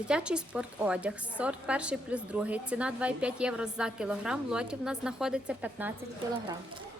Дитячий спортодяг, сорт перший плюс другий. Ціна 2,5 євро за кілограм. В лоті в нас знаходиться 15 кілограм.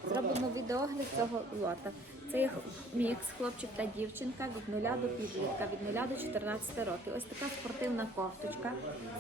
Зробимо відеогляд цього лота. Це є мікс, хлопчик та дівчинка від 0 до підлітка, від 0 до 14 років. Ось така спортивна кофточка,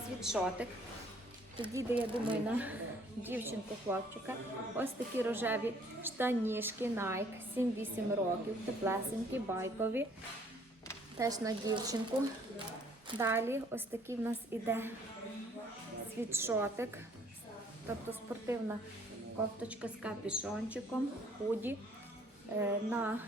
світшотик. Підійде, я думаю, на дівчинку хлопчика. Ось такі рожеві штанішки Nike, 7-8 років, теплесенькі, байкові. Теж на дівчинку. Далі ось такий в нас іде світшотик, тобто спортивна кофточка з капюшончиком, худі е, на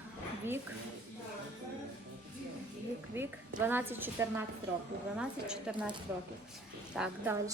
вік. Вік, вік 12-14 років. 12-14 років. Так, далі.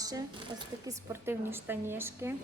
Ось такі спортивні штанішки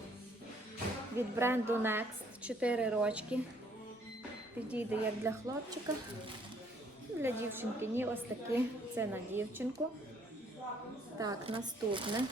від бренду Next 4 рочки. Підійде як для хлопчика. Для дівчинки ні, ось такі. Це на дівчинку. Так, наступне.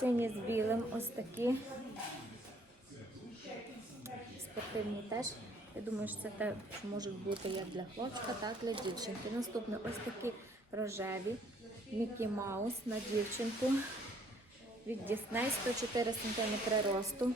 Сині з білим, ось такі. Спортивні теж. Я думаю, що це те, що можуть бути як для хлопчика, так і для дівчинки. Наступне ось такі рожеві. Мікі Маус на дівчинку. Від Дісней 104 см росту.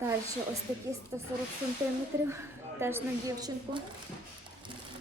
Далі ось такі 140 см, теж на дівчинку.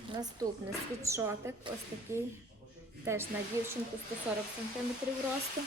Наступний світшотик, ось такий, теж на дівчинку 140 см росту.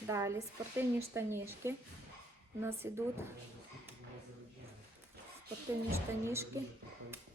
Далі спортивні штанішки. У нас йдуть спортивні штанішки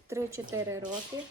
3-4 роки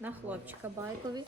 на хлопчика байкові.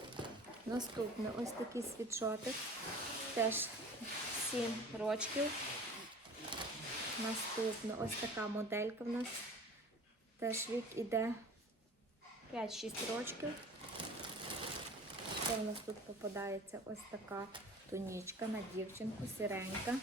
Наступний ось такий світшотик, теж 7 рочків. Наступна ось така моделька в нас. Теж вік іде 5-6 рочків. Ще в нас тут попадається ось така тунічка на дівчинку, сиренька.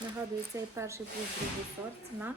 Нагадую, цей перший плюс другий сорт. Ціна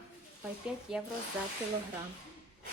5 євро за кілограм.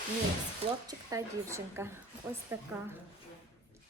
Мікс, хлопчик та дівчинка. Ось така.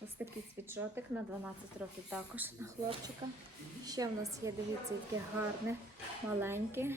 Ось такий світшотик на 12 років також на хлопчика. Ще в нас є, дивіться, яке гарне, маленьке,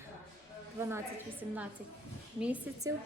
12-18 місяців.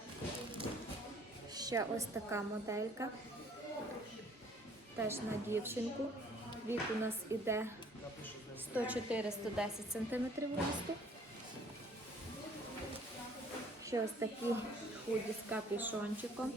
Ще ось така моделька. Теж на дівчинку. Вік у нас іде 104-110 см росту. Ще ось такі худі з капюшончиком.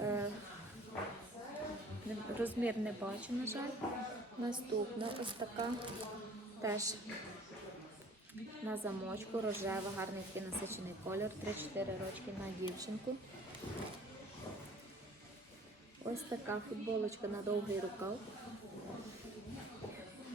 Е, Розмір не бачу, на жаль. Наступна ось така теж на замочку, рожева, гарний такий насичений колір, 3-4 рочки на дівчинку. Ось така футболочка на довгий рукав.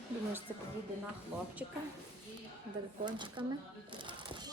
Думаю, що це підійде на хлопчика далекончиками.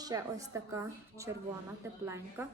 Ще ось така червона, тепленька.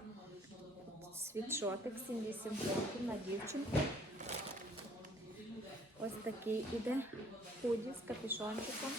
Світшотик 7-8 років на дівчинку. Ось такий іде худі з капюшончиком.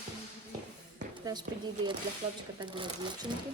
Теж підійде як для хлопчика, так і для дівчинки.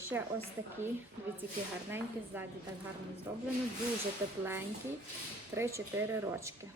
Ще ось такі, які гарненькі, ззаді так гарно зроблено, дуже тепленький, 3-4 рочки.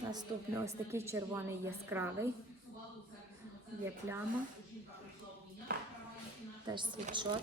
Наступний ось такий червоний яскравий. Є пляма. Теж світшот.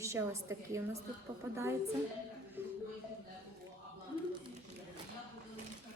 Ще ось такий у нас тут попадається.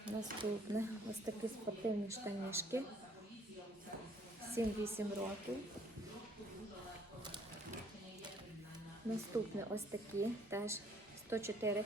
Наступне ось такі спортивні штанішки. 7-8 років. Наступне ось такі, теж 104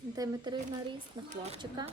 см на ріст на хлопчика.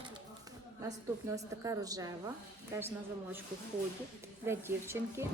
Наступне ось така рожева, теж на замочку худі для дівчинки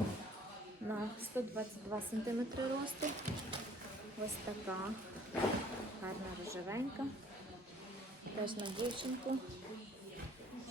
на 122 см росту. Ось така гарна рожевенька. Теж на дівчинку.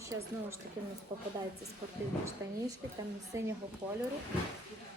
Ще знову ж таки в нас попадаються спортивні штанішки темно-синього кольору.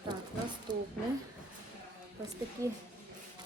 Так, наступне. Ось такі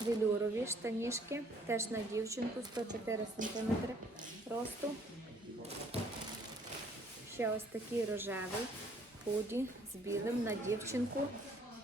велюрові штанішки. Теж на дівчинку 104 см росту. Ще ось такий рожевий худі з білим на дівчинку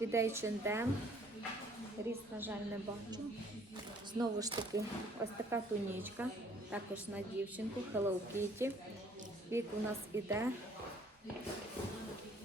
від H&M. Ріст, на жаль, не бачу. Знову ж таки, ось така тунічка, також на дівчинку, Hello Kitty. Вік у нас іде,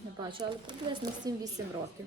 не бачу, але приблизно 7-8 років.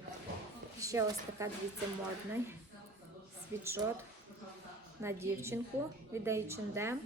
Ще ось така, дивіться, модний світшот на дівчинку від H&M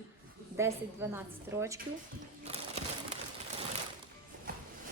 10-12 років.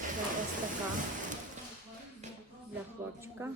Це ось така для хлопчика.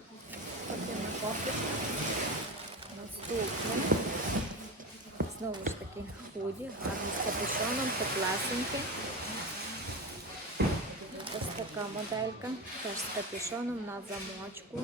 Спортивна кофточка. Наступне. Знову ж таки худі, гарний з капюшоном, теплесеньке. Така моделька, теж з капюшоном на замочку.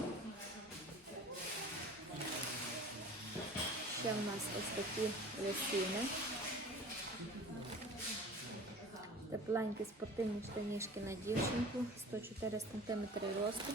Ще в нас ось такі лосіни. Тепленькі спортивні штанішки на дівчинку, 104 см росту.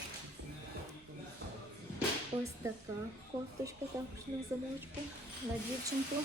Ось така кофточка також на замочку на дівчинку.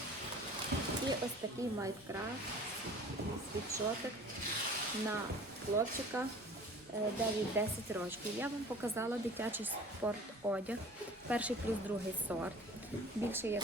І ось такий майкрафт, світшотик на хлопчика 9-10 років. Я вам показала дитячий спорт-одяг, перший плюс другий сорт. Більше як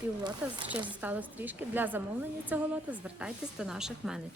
півлота, ще зосталось трішки. Для замовлення цього лота звертайтесь до наших менеджерів.